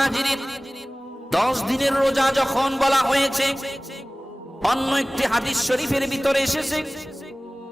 মুহাজিরিন দশ দিনের রোজা যখন বলা হয়েছে, অন্য একটি হাদিস শরীফের ভিতরে এসেছে,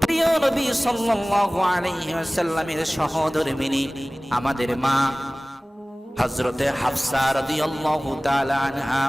প্রিয় নবী সাল্লাল্লাহু আলাইহি ওয়াসাল্লামের সহধর্মিনী আমাদের মা, হযরতে হাফসা রাদিয়াল্লাহু তাআলা আনহা,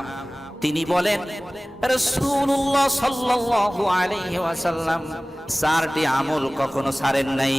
তিনি বলেন, রাসূলুল্লাহ সাল্লাল্লাহু আলাইহি ওয়াসাল্লাম চারটি আমল কখনো ছাড়েন নাই।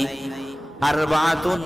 আরবাতুন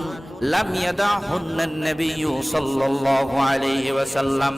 লাম ইয়াদাহুন্না নবিয়্যু সাল্লাল্লাহু আলাইহি ওয়াসাল্লাম।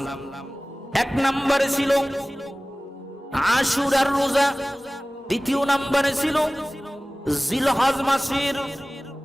এক নম্বরে ছিল আশুরার রোজা, দ্বিতীয় নম্বরে ছিল জিলহজ মাসের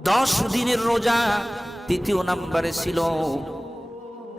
দশ দিনের রোজা, তৃতীয় নম্বরে ছিল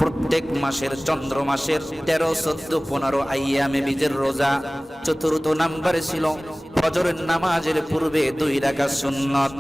প্রত্যেক মাসের চন্দ্র মাসের তেরো, চোদ্দ, পনেরো আইয়ামে বীজের রোজা, চতুর্থ নম্বরে ছিল ফজরের নামাজের পূর্বে দুই রাখা সুন্নত।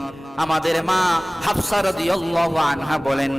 আমাদের মা হাফসা রাদিয়াল্লাহু আনহা বলেন,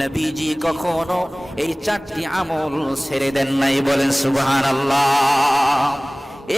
নবীজি কখনো এই চারটি আমল ছেড়ে দেন নাই। বলেন, সুবহানাল্লাহ।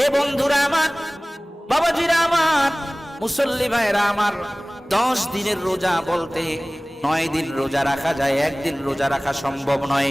এ বন্ধুরা আমার, বাবাজিরা আমার, মুসল্লি ভাইরা আমার, দশ দিনের রোজা বলতে নয় দিন রোজা রাখা যায়, একদিন রোজা রাখা সম্ভব নয়।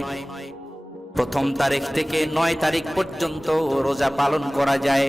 প্রথম তারিখ থেকে নয় তারিখ পর্যন্ত রোজা পালন করা যায়।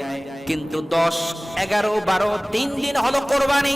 কিন্তু দশ, এগারো, বারো, তিন দিন হলো কোরবানি।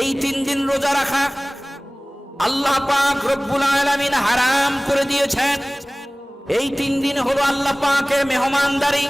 এই তিন দিন রোজা রাখা আল্লাহ পাক রব্বুল আলামিন হারাম করে দিয়েছেন। এই তিন দিন হলো আল্লাহ পাকের মেহমানদারি।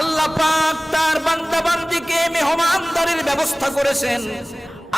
আল্লাহ পাক তার বান্দা বান্দিকে মেহমানদারির ব্যবস্থা করেছেন।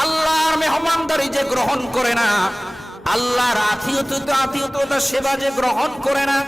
আল্লাহর মেহমানদারি যে গ্রহণ করে না, আল্লাহর আত্মীয়তা আত্মীয়তা সেবা যে গ্রহণ করে না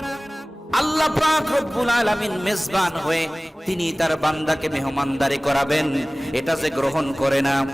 আল্লাহ পাক রব্বুল আলামিন মেজবান হয়ে তিনি তার বান্দাকে মেহমানদারি করাবেন। এটা যে গ্রহণ করে না,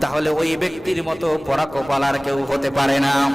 তাহলে ওই ব্যক্তির মতো পরা পরাকপালার কেউ হতে পারে না।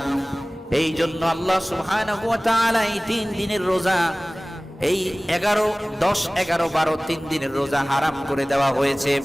এই জন্য আল্লাহ সুবহানাহু ওয়া তাআলা এই তিন দিনের রোজা, এই এগারো, দশ, এগারো, বারো তিন দিনের রোজা হারাম করে দেওয়া হয়েছে।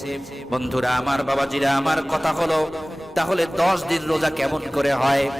বন্ধুরা, আমার বাবাজিরা, আমার কথা হলো, তাহলে দশ দিন রোজা কেমন করে হয়?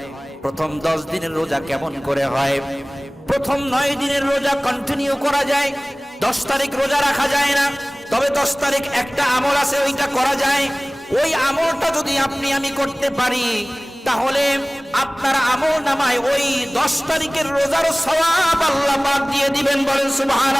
প্রথম দশ দিনের রোজা কেমন করে হয়? প্রথম নয় দিনের রোজা কন্টিনিউ করা যায়, দশ তারিখ রোজা রাখা যায় না, তবে দশ তারিখ একটা আমল আছে, ওইটা করা যায়। ওই আমলটা যদি আপনি আমি করতে পারি, তাহলে আপনার আমল নামায় ওই দশ তারিখের রোজার সওয়াব আল্লাহ বাদ দিয়ে দিবেন, বলেন সুবহান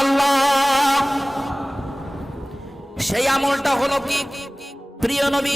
সেই আমলটা হলো কি? প্রিয় নবী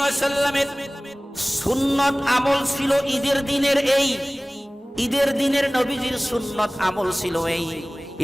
ওয়াসাল্লামের সুন্নত আমল ছিল ঈদের দিনের এই ঈদের দিনের নবীজির সুন্নত আমল ছিল এই।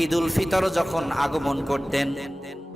ঈদুল ফিতর যখন আগমন করতেন,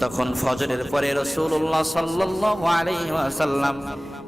তখন ফজরের পরে রসুল্লাহ সাল্লাল্লাহু আলাইহি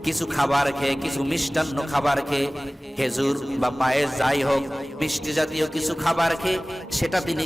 কিছু খাবার খেয়ে, কিছু মিষ্টান্ন খাবার খেয়ে, খেজুর বা পায়েস যাই হোক, মিষ্টি জাতীয় কিছু খাবার খেয়ে, সেটা তিনি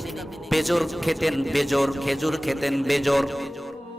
বেজোর খেতেন বেজোর, খেজুর খেতেন বেজোর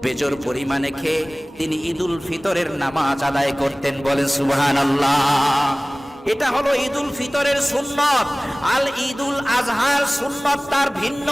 বেজোর পরিমাণে খেয়ে তিনি ঈদুল ফিতরের নামাজ আদায় করতেন বলেন সুবহানাল্লাহ। এটা হলো ঈদুল ফিতরের সুন্নত। আল ঈদুল আজহার সুন্নত তার ভিন্ন।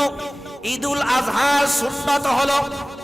ঈদুল আজহার সুন্নত হলো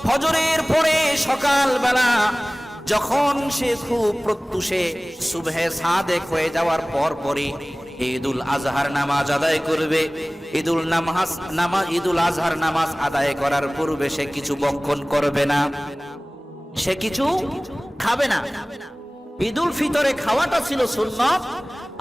ফজরের পরে সকালবেলা যখন সে খুব প্রত্যুষে সুবহে সাদেক হয়ে যাওয়ার পর পরই ঈদুল আজহার নামাজ আদায় করবে। ঈদুল নামাজ নামাজ ঈদুল আজহার নামাজ আদায় করার পূর্বে সে কিছু বক্ষণ করবে না। সে কিছু খাবে না। ঈদুল ফিতরে খাওয়াটা ছিল সুন্নত,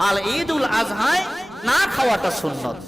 আর ঈদুল আজহায় না খাওয়াটা সুন্নত।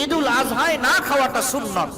ঈদুল আজহায় না খাওয়াটা সুন্নত।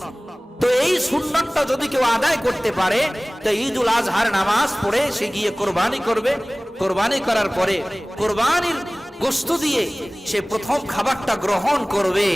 তো এই সুন্নতটা যদি কেউ আদায় করতে পারে, তো ঈদুল আজহার নামাজ পড়ে সে গিয়ে কোরবানি করবে। কোরবানি করার পরে কোরবানির গোস্ত দিয়ে সে প্রথম খাবারটা গ্রহণ করবে।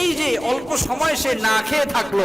এই যে অল্প সময় সে না খেয়ে থাকল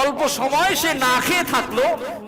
অল্প সময় সে না খেয়ে থাকল,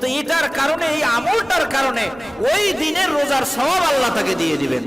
তো এটার কারণে, এই আমলটার কারণে ওই দিনের রোজার সব আল্লাহ তাকে দিয়ে দিবেন।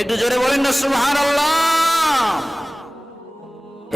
একটু জোরে বলেন না সুবহান আল্লাহ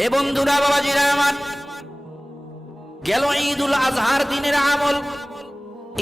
এ বন্ধুরা, বাবাজিরা আমার, গেল ঈদুল আজহার দিনের আমল।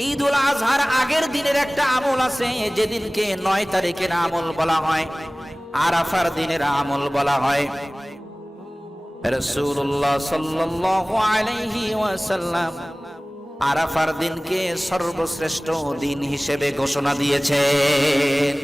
ঈদুল আজহার আগের দিনের একটা আমল আছে, যেদিনকে নয় তারিখের আমল বলা হয়, আরাফার দিনের আমল বলা হয়। রসুল্লাহ সাল্লাল্লাহু আরাফার দিনকে সর্বশ্রেষ্ঠ দিন হিসেবে ঘোষণা দিয়েছেন।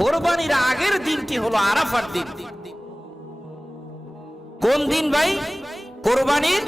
কোরবানির আগের দিনটি হলো আরাফার দিন। কোন দিন ভাই? কোরবানির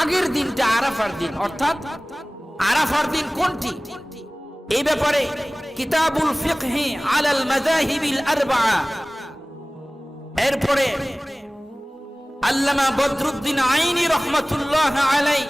আগের দিনটা আরাফার দিন। অর্থাৎ আরাফার দিন কোনটি? এই ব্যাপারে কিতাবুল ফিকহি আলাল মাযাহিবিল আরবাআ। এরপরে আল্লামা বদরুদ্দিন আইনি রহমতুল্লাহ আলাই,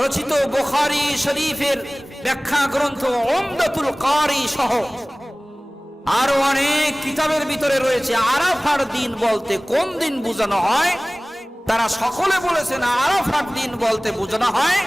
রচিত বুখারী শরীফের ব্যাখ্যা গ্রন্থ ওমদাতুল কারি সহ। আরও অনেক কিতাবের ভিতরে রয়েছে, আরাফার দিন বলতে কোন দিন বোঝানো হয়? তারা সকলে বলেছেন, আরাফার দিন বলতে বোঝানো হয়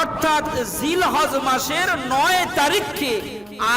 অর্থাৎ জিলহজ মাসের নয় তারিখকে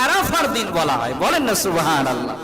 আরাফার দিন বলা হয়। বলেন না সুবহানাল্লাহ।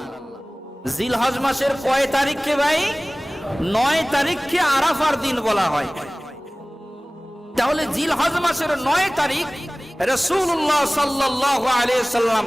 জিলহজ মাসের কয় তারিখকে ভাই? নয় তারিখকে আরাফার দিন বলা হয়। তাহলে জিলহজ মাসের নয় তারিখ রসুল্লাহ সাল্লাহ সাল্লাম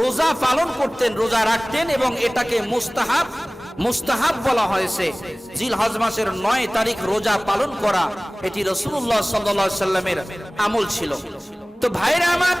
রোজা পালন করতেন, রোজা রাখতেন এবং এটাকে মুস্তাহাব মুস্তাহাব বলা হয়েছে। জিলহজ মাসের নয় তারিখ রোজা পালন করা, এটি রসুল্লাহ সাল্লাহ সাল্লামের আমল ছিল। তো ভাইরা আমার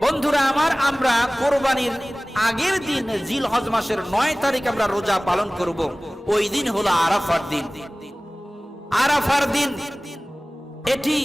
বন্ধুরা আমার, আমরা কোরবানির আগের দিন জিল হজ মাসের নয় তারিখ আমরা রোজা পালন করব। ওই দিন হলো আরাফার দিন। আরাফার দিন। এটি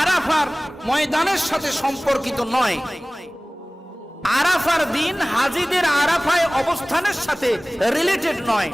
আরাফার ময়দানের সাথে সম্পর্কিত নয়। আরাফার দিন হাজিদের আরাফায় অবস্থানের সাথে রিলেটেড নয়।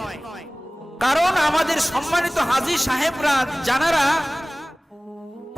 কারণ আমাদের সম্মানিত হাজি সাহেবরা, জানারা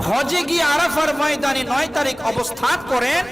হজে গিয়ে আরাফার ময়দানে নয় তারিখ অবস্থান করেন।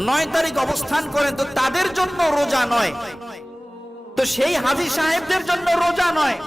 নয় তারিখ অবস্থান করেন, তো তাদের জন্য রোজা নয়। তো সেই হাজি সাহেবদের জন্য রোজা নয়।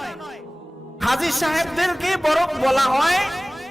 হাজি সাহেবদেরকে বরং বলা হয়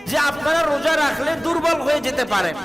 যে আপনারা রোজা রাখলে দুর্বল হয়ে যেতে পারেন।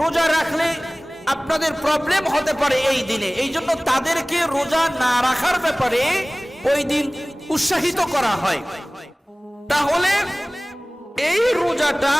রোজা রাখলে আপনাদের প্রবলেম হতে পারে এই দিনে। এই জন্য তাদেরকে রোজা না রাখার ব্যাপারে ওই দিন উৎসাহিত করা হয়। তাহলে এই রোজাটা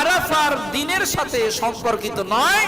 আরাফার দিনের সাথে সম্পর্কিত নয়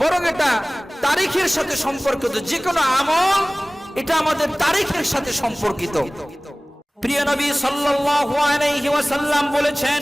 বরং এটা তারিখের সাথে সম্পর্কিত, যে কোনো আমল, এটা আমাদের তারিখের সাথে সম্পর্কিত। প্রিয় নবী সাল্লাল্লাহু আলাইহি ওয়াসাল্লাম বলেছেন,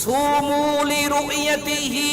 সুমু লিরুয়াতিহি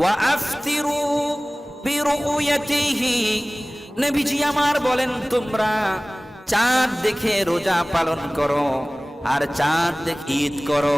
ওয়া আফতিরু বিরুয়াতিহি নবীজি আমার বলেন, তোমরা চাঁদ দেখে রোজা পালন করো আর চাঁদ দেখে ঈদ করো।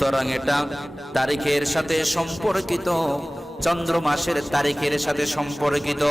তরং এটা তারিখের সাথে সম্পর্কিত। চন্দ্র মাসের তারিখের সাথে সম্পর্কিত।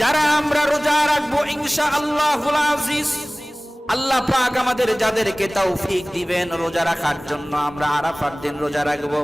যারা আমরা রোজা রাখব ইনশা আল্লাহুল আজিজ। আল্লাহ পাক আমাদের যাদেরকে তৌফিক দিবেন রোজা রাখার জন্য আমরা আরাফার দিন রোজা রাখব।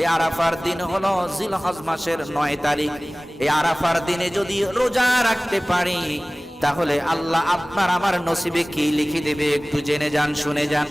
এই আরাফার দিন হলো জিলহজ মাসের নয় তারিখ। এই আরাফার দিনে যদি রোজা রাখতে পারি, তাহলে আল্লাহ আপনার আমার নসিবে কি লিখে দেবে একটু জেনে যান, শুনে যান।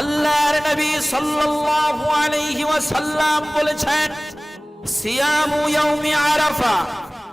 আল্লাহর নবী সাল্লাল্লাহু আলাইহি ওয়াসাল্লাম বলেছেন সিয়ামু ইয়াউমি আরাফা।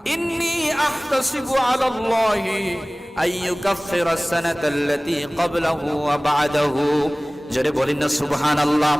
ইন্নী আহতাসিবু আলাল্লাহি আন ইউকাফিরা আস-সানাতা আল্লাতী ক্বাবলাহু ওয়া বা'দাহু। জোরে বলেন না, সুবহানাল্লাহ।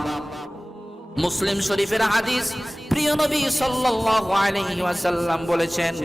মুসলিম শরীফের হাদিস প্রিয় নবী সাল্লাল্লাহু আলাইহি ওয়াসাল্লাম বলেছেন,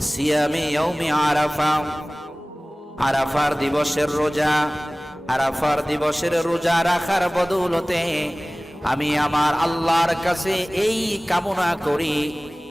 সিয়ামে ইয়াউমি আরাফা। আরাফার দিবসের রোজা, আরাফার দিবসের রোজা রাখার বদৌলতে আমি আমার আল্লাহর কাছে এই কামনা করি,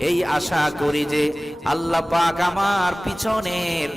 এই আশা করি যে আল্লাহ পাক আমার পিছনের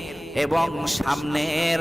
এবং সামনের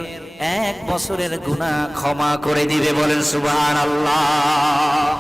এক বছরের গুনাহ ক্ষমা করে দিবে বলেন সুবহান আল্লাহ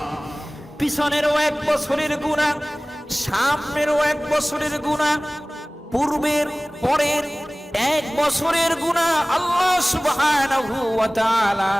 পিছনেরও এক বছরের গুণা সামনেরও এক বছরের গুণা পূর্বের, পরের এক বছরের গুণা আল্লাহ তাআলা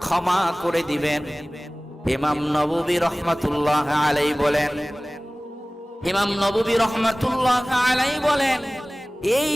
ক্ষমা করে দিবেন। ইমাম নববী রহমাতুল্লাহ আলাই বলেন। ইমাম নববী রহমাতুল্লাহ আলাই বলেন, এই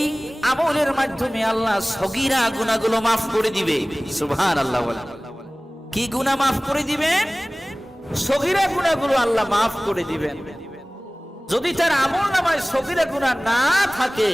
আমলের মাধ্যমে আল্লাহ সগীরা গুনাহগুলো মাফ করে দিবে। সুবহানাল্লাহ বলেন। কি গুনাহ মাফ করে দিবেন সগিরা গুনাহগুলো আল্লাহ মাফ করে দিবেন। যদি তার আমল নামায় সগীরা গুনাহ না থাকে,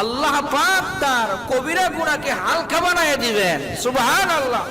আল্লাহ পাক তার কবিরা গুনাহকে হালকা বানায় দিবেন। সুবহান আল্লাহ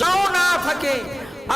যাও না থাকে।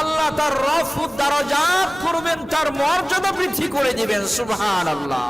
আল্লাহ তার রফুদ দারাজাত করবেন, তার মর্যাদা বৃদ্ধি করে দিবেন সুবহান আল্লাহ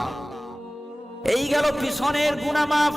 এই গেল পিছনের গুণা মাফ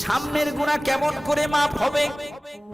সামনের গুণা কেমন করে মাপ হবে?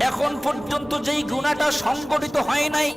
এখন পর্যন্ত যেই গুণাটা সংগঠিত হয় নাই,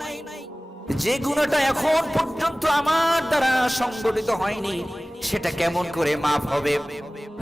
যে গুণাটা এখন পর্যন্ত আমার দ্বারা সংগঠিত হয়নি সেটা কেমন করে মাফ হবে?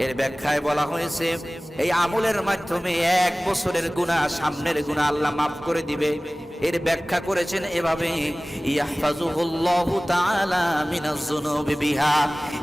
এর ব্যাখ্যায় বলা হয়েছে, এই আমলের মাধ্যমে এক বছরের গুণা সামনের গুণা আল্লাহ মাফ করে দিবে। এর ব্যাখ্যা করেছেন এভাবে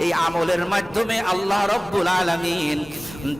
এই আমলের মাধ্যমে আল্লাহ রব্বুল আলামিন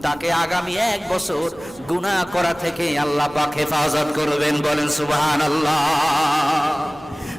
তাকে আগামী এক বছর গুনাহ করা থেকে আল্লাহ পাক হেফাজত করবেন। বলেন সুবাহ সুবহানাল্লাহ।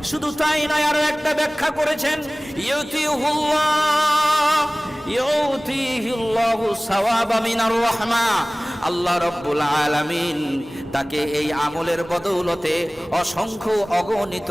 শুধু তাই নয়, আরও একটা ব্যাখ্যা করেছেন আল্লাহ রব্বুল আলামিন তাকে এই আমলের বদৌলতে অসংখ্য অগণিত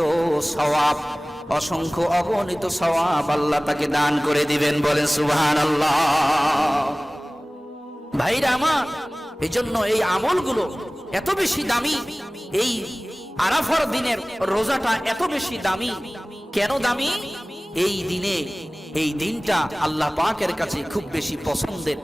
সওয়াব, অসংখ্য অগণিত সওয়াব আল্লাহ তাকে দান করে দিবেন বলেন সুবহানাল্লাহ। ভাইরা আমার এই জন্য এই আমলগুলো এত বেশি দামি, এই আরাফার দিনের রোজাটা এত বেশি দামি। কেন দামি? এই দিনে, এই দিনটা আল্লাহ পাকের কাছে খুব বেশি পছন্দের।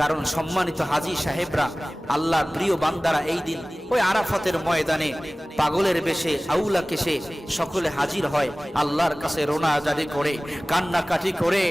কারণ সম্মানিত হাজি সাহেবরা, আল্লাহর প্রিয় বান্দারা এই দিন ওই আরাফাতের ময়দানে পাগলের বেশে, আউলা কেশে সকলে হাজির হয়, আল্লাহর কাছে রোনা জারি করে, কান্নাকাটি করে,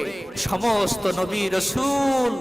সমস্ত নবী রসুল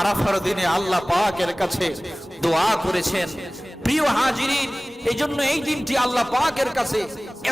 আরাফার দিনে আল্লাহ পাকের কাছে দোয়া করেছেন। প্রিয় হাজিরিন এই জন্য এই দিনটি আল্লাহ পাকের কাছে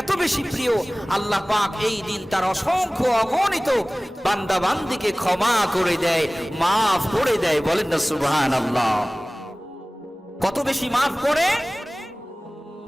এত বেশি প্রিয়, আল্লাহ পাক এই দিন তার অসংখ্য অগণিত বান্দা বান্দিকে ক্ষমা করে দেয়, মাফ করে দেয়, বলেন না সুবহান আল্লাহ কত বেশি মাফ করে?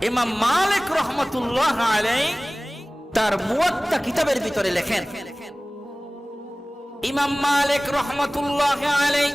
ইমাম মালিক রহমতুল্লাহ আলাই তার মুয়াত্তা কিতাবের ভিতরে লেখেন, ইমাম মালিক রহমতুল্লাহ আলাই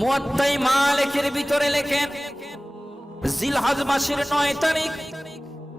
মুয়াত্তাই মালিকের ভিতরে লেখেন, জিলহজ মাসের নয় তারিখ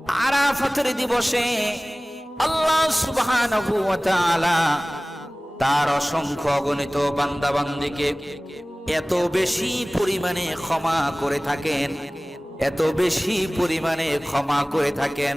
আরাফাতের দিবসে আল্লাহ সুবহানাহু ওয়া তাআলা তার অসংখ্য অগণিত বান্দাবান্দিকে এত বেশি পরিমাণে ক্ষমা করে থাকেন, এত বেশি পরিমাণে ক্ষমা করে থাকেন,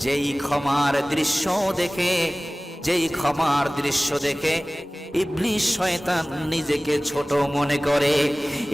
যেই ক্ষমার দৃশ্য দেখে যেই ক্ষমার দৃশ্য দেখে ইবলিশ শয়তান নিজেকে ছোট মনে করে।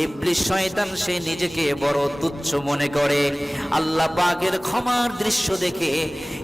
ইবলিশ শয়তান সে নিজেকে বড় তুচ্ছ মনে করে। আল্লাহ পাকের ক্ষমার দৃশ্য দেখে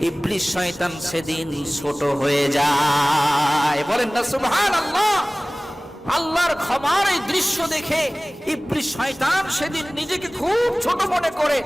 ইবলিশ শয়তান সেদিন ছোট হয়ে যায়। বলেন না, সুবহানাল্লাহ! আল্লাহর ক্ষমার এই দৃশ্য দেখে ইবলিশ শয়তান সেদিন নিজেকে খুব ছোট মনে করে,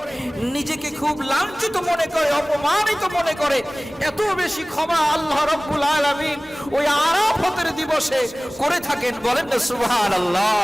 নিজেকে খুব লাঞ্ছিত মনে করে, অপমানিত মনে করে। এত বেশি ক্ষমা আল্লাহ রব্বুল আলামিন ওই আরাফতের দিবসে করে থাকেন। বলেন না, সুবহানাল্লাহ।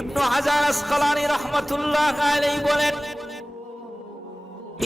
ইবনু হাজার আসকালানি রহমাতুল্লাহ আলাইহি বলেন,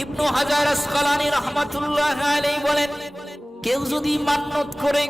ইবনু হাজার আসকালানি রহমাতুল্লাহ আলাইহি বলেন, কেউ যদি মান্নত করে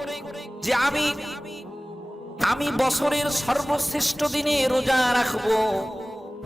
যে আমি আমি বছরের সর্বশ্রেষ্ঠ দিনে রোজা রাখব।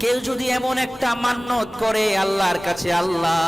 কেউ যদি এমন একটা মান্যত করে আল্লাহর কাছে, আল্লাহ,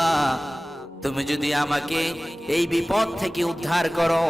তুমি যদি আমাকে এই বিপদ থেকে উদ্ধার করো,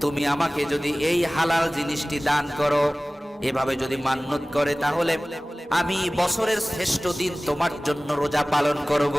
তুমি আমাকে যদি এই হালাল জিনিসটি দান করো, এভাবে যদি মান্যত করে, তাহলে আমি বছরের শ্রেষ্ঠ দিন তোমার জন্য রোজা পালন করব।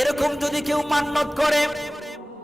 এরকম যদি কেউ মান্যত করে,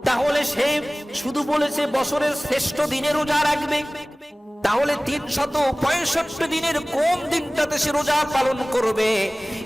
তাহলে সে শুধু বলেছে বছরের শ্রেষ্ঠ দিনে রোজা রাখবে। তাহলে তিনশত পঁয়ষট্টি দিনের কোন দিনটাতে সে রোজা পালন করবে?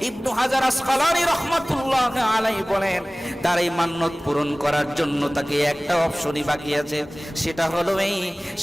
ইবনু হাজার আসকালানি রহমাতুল্লাহ আলাই বলেন, তার এই মান্যত পূরণ করার জন্য তাকে একটা অপশনই বাকি আছে। সেটা হলো এই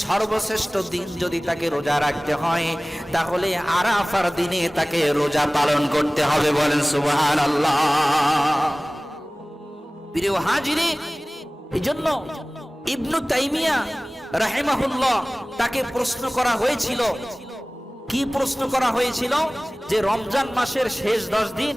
সর্বশ্রেষ্ঠ দিন যদি তাকে রোজা রাখতে হয়, তাহলে আরাফার দিনে তাকে রোজা পালন করতে হবে বলেন সুবহান আল্লাহ প্রিয় হাজিরে এই জন্য ইবনু তাইমিয়া রাহেমাহুল্লাহ, তাকে প্রশ্ন করা হয়েছিল। কি প্রশ্ন করা হয়েছিল? যে রমজান মাসের শেষ দশ দিন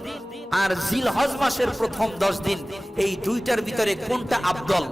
আর জিলহজ মাসের প্রথম দশ দিন, এই দুইটার ভিতরে কোনটা আব্দল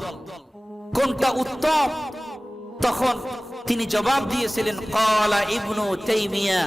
কোনটা উত্তম? তখন তিনি জবাব দিয়েছিলেন, কলা ইবনু তাইমিয়া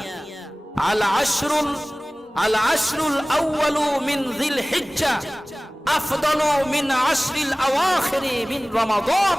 আল আশরুল আল আশরুল আউয়ালু মিন যিল হিজ্জা আফদালু মিন আশরিল আওয়াখিরি মিন রমাদান।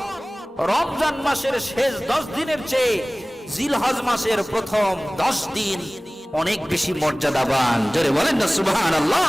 রমজান মাসের শেষ দশ দিনের চেয়ে জিলহজ মাসের প্রথম দশ দিন অনেক বেশি মর্যাদাবান। জোরে বলেন না, সুবহানাল্লাহ।